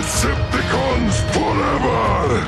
Decepticons forever!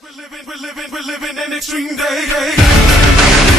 We're living, we're living, we're living in extreme day. day, day.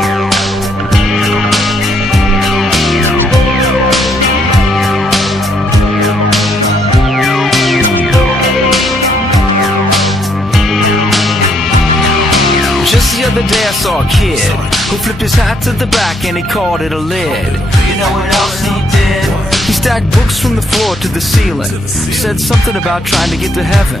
I saw a kid who flipped his hat to the back and he called it a lid. You know what else he did? He stacked books from the floor to the ceiling. He said something about trying to get to heaven.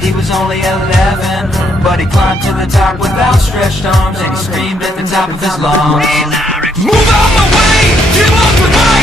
He was only 11, but he climbed to the top with outstretched arms and he screamed at the top of his lungs. Move out my way! Give up the way!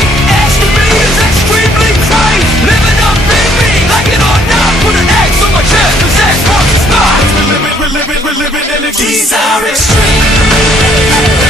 These are extreme.